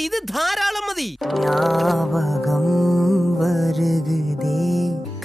ഇത് ധാരാളം മതി.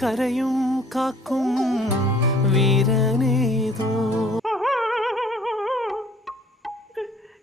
കരയും കാക്കും വീരനേതോ.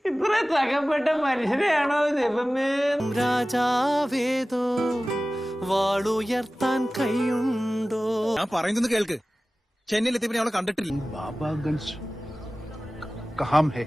ഇത്ര തകപ്പെട്ട മനുഷ്യനെയാണോ ദൈവമേ? രാജാവേതോ വാളുയർത്താൻ കൈയുണ്ടോ? ഞാൻ പറയുന്നത് കേൾക്ക്. ചെന്നൈയിൽ എത്തിയപ്പോൾ അവളെ കണ്ടിട്ടില്ല. ബാബാ ഗഞ്ച് കഹാം ഹേ.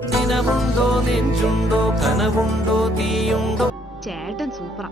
ദിനമുണ്ടോ നെഞ്ചുണ്ടോ കനവുണ്ടോ തീയുണ്ടോ? ചേട്ടൻ സൂപ്പറാ.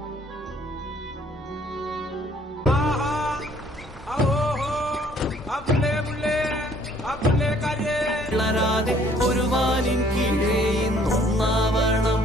വളരാതെ ഒരു വാലിൻ കീഴേ ഇന്നൊന്നാവണം.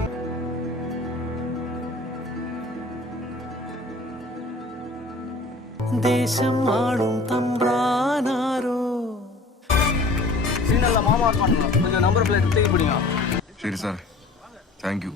ദേശം ആളും തമ്പ്രാനാരോ ശരി സാർ താങ്ക് യു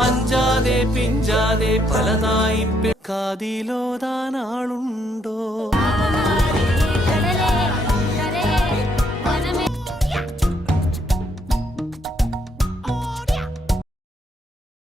അഞ്ചാതെ പിഞ്ചാതെ പലതായി കാതിലോതാൻ ആളുണ്ടോ